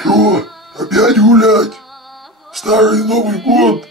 Что, опять гулять? Старый Новый год?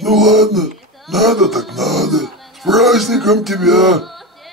Ну ладно, надо так надо. С праздником тебя!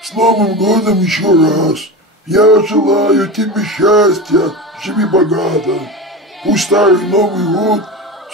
С Новым годом еще раз! Я желаю тебе счастья, живи богато. Пусть старый Новый год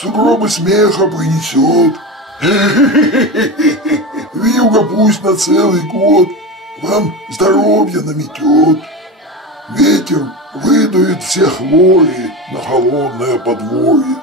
сугробы смеха принесет. Вьюга пусть на целый год вам здоровье наметет. Ветер выдует все хвори на холодное подворье.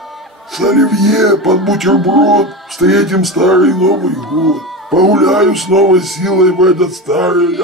С оливье под бутерброд встретим старый Новый год. Погуляю с новой силой в этот старый...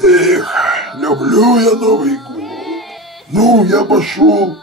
Эх, люблю я Новый год. Ну, я пошел.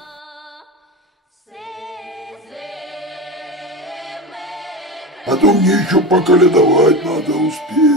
А то мне еще поколедовать надо успеть.